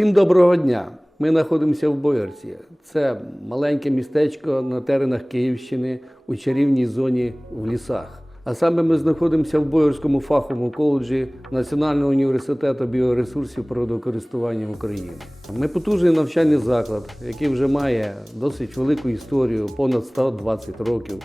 Всім доброго дня! Ми знаходимося в Боярці. Це маленьке містечко на теренах Київщини у чарівній зоні в лісах. А саме ми знаходимося в Боярському фаховому коледжі Національного університету біоресурсів природокористування України. Ми потужний навчальний заклад, який вже має досить велику історію, понад 120 років.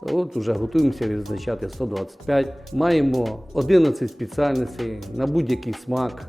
От уже готуємося відзначати 125. Маємо 11 спеціальностей на будь-який смак.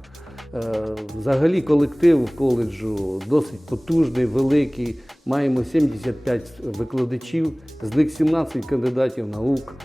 Е, Взагалі колектив коледжу досить потужний, великий. Маємо 75 викладачів, з них 17 кандидатів наук.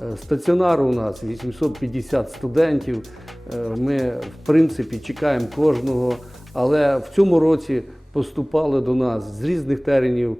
Е, Стаціонар у нас 850 студентів. Е, Ми, в принципі, чекаємо кожного, але в цьому році поступали до нас з різних теренів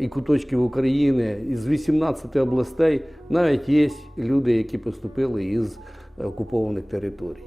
і куточків України, із 18 областей. Навіть є люди, які поступили із окупованих територій.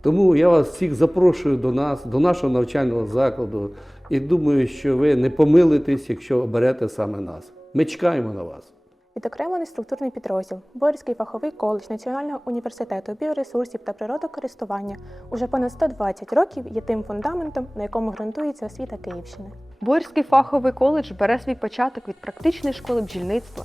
Тому я вас всіх запрошую до нас, до нашого навчального закладу, і думаю, що ви не помилитесь, якщо оберете саме нас. Ми чекаємо на вас. Відокремлений структурний підрозділ Борський фаховий коледж Національного університету біоресурсів та природокористування уже понад 120 років є тим фундаментом, на якому ґрунтується освіта Київщини. Боярський фаховий коледж бере свій початок від практичної школи бджільництва,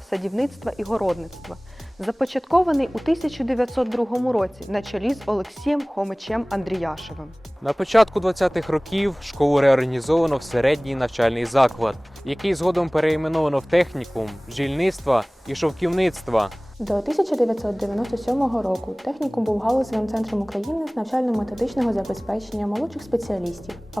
садівництва і городництва, започаткований у 1902 році на чолі з Олексієм Хомичем Андріяшевим. На початку 20-х років школу реорганізовано в середній навчальний заклад, який згодом переіменовано в технікум, бджільництва і шовківництва. До 1997 року технікум був галузевим центром України з навчально-методичного забезпечення молодших спеціалістів, а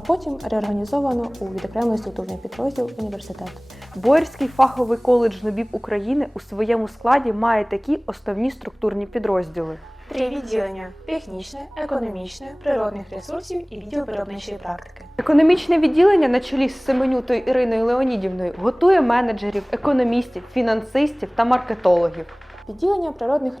потім реорганізовано у відокремлений структурний підрозділ університету. Боярський фаховий коледж НОБІП України у своєму складі має такі основні структурні підрозділи. Три відділення: технічне, економічне, природних ресурсів і відділ виробничої практики. Економічне відділення на чолі з Семенютою Іриною Леонідівною готує менеджерів, економістів, фінансистів та маркетологів. Відділення природних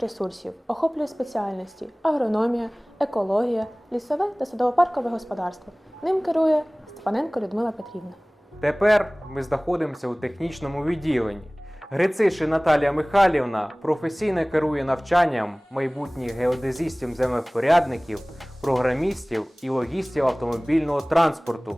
ресурсів охоплює спеціальності агрономія, екологія, лісове та садово-паркове господарство. Ним керує Степаненко Людмила Петрівна. Тепер ми знаходимося у технічному відділенні. Грицишин Наталія Михайлівна професійно керує навчанням майбутніх геодезистів землевпорядників, програмістів і логістів автомобільного транспорту.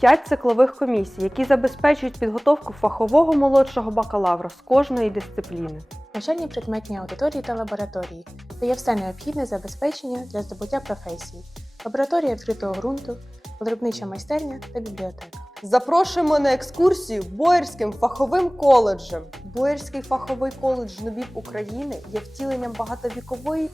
П'ять циклових комісій, які забезпечують підготовку фахового молодшого бакалавра з кожної дисципліни. Навчальні предметні аудиторії та лабораторії, де є все необхідне забезпечення для здобуття професії, лабораторія відкритого ґрунту, виробнича майстерня та бібліотека. Запрошуємо на екскурсію Боярським фаховим коледжем. Боярський фаховий коледж НОБІП України є втіленням багатовікової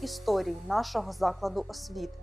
історії нашого закладу освіти.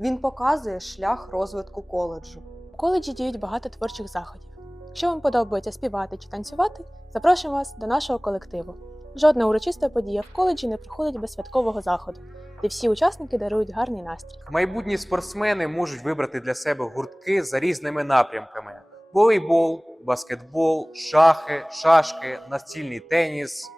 Він показує шлях розвитку коледжу. У коледжі діють багато творчих заходів. Якщо вам подобається співати чи танцювати, запрошуємо вас до нашого колективу. Жодна урочиста подія в коледжі не проходить без святкового заходу, де всі учасники дарують гарний настрій. Майбутні спортсмени можуть вибрати для себе гуртки за різними напрямками: волейбол, баскетбол, шахи, шашки, настільний теніс,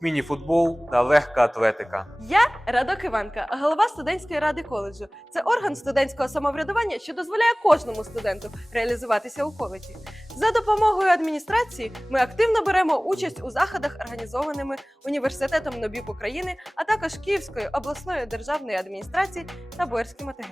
мініфутбол та легка атлетика. Я Радок Іванка, голова студентської ради коледжу. Це орган студентського самоврядування, що дозволяє кожному студенту реалізуватися у коледжі. За допомогою адміністрації ми активно беремо участь у заходах, організованими університетом НОБІП України, а також Київською обласною державною адміністрацією та Боярським ОТГ.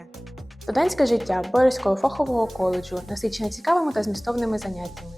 Студентське життя Боярського фахового коледжу насичене цікавими та змістовними заняттями,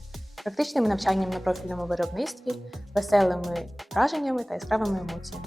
практичним навчанням на профільному виробництві, веселими враженнями та яскравими емоціями.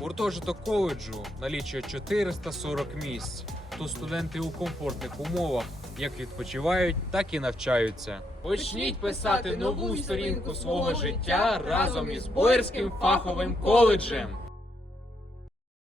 Гуртожиток коледжу налічує 440 місць. Тут студенти у комфортних умовах як відпочивають, так і навчаються. Почніть писати нову сторінку свого життя разом із Боярським фаховим коледжем.